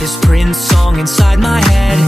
this Prince song inside my head.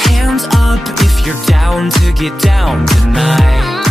Hands up if you're down to get down tonight.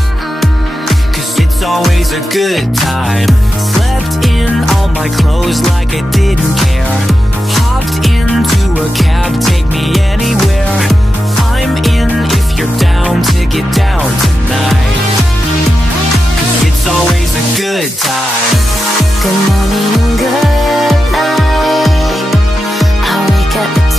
Cause it's always a good time. Slept in all my clothes like I didn't care.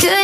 Could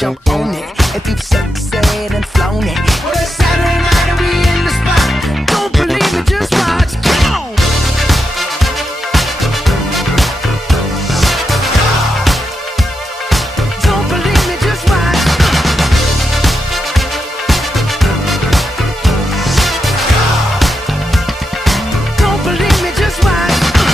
jump on it. If you've sexed and flown it.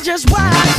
just why.